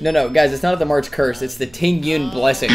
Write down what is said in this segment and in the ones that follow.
No, no, guys, it's not the March curse. It's the Ting Yun blessing.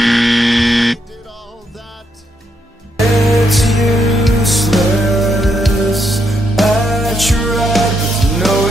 It's useless. I tried, no.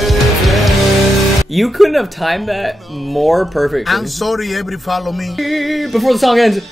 You couldn't have timed that more perfectly. I'm sorry, every follow me. Before the song ends,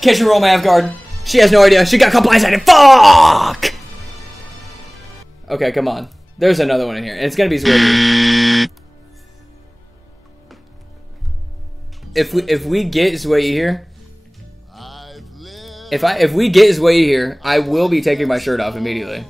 catch and roll my half guard. She has no idea. She got caught blindsided. Fuck! Okay, come on. There's another one in here, and it's gonna be Xueyi. If we if we get Xueyi here, if I if we get Xueyi here, I will be taking my shirt off immediately.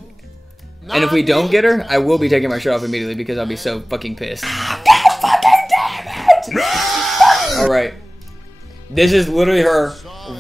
And if we don't get her, I will be taking my shirt off immediately because I'll be so fucking pissed. All right, this is literally her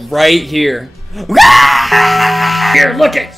right here. Here, look it.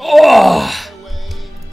Oh,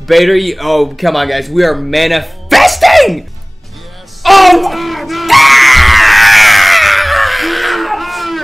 Bader, you, oh come on, guys, we are manifesting.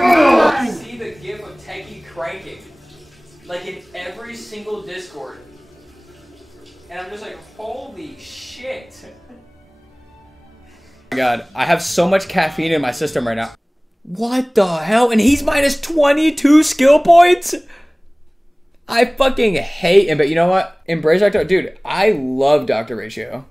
Oh! I see the gif of Techie cranking, like in every single Discord, and I'm just like, holy shit. Oh my god, I have so much caffeine in my system right now. What the hell? And he's minus 22 skill points? I fucking hate him, but you know what? Embrace Dr. Dude, I love Dr. Ratio.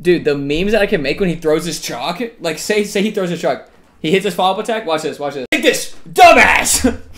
Dude, the memes that I can make when he throws his chalk, like say say he throws his chalk, he hits his follow-up attack. Watch this, watch this. Take this, dumbass!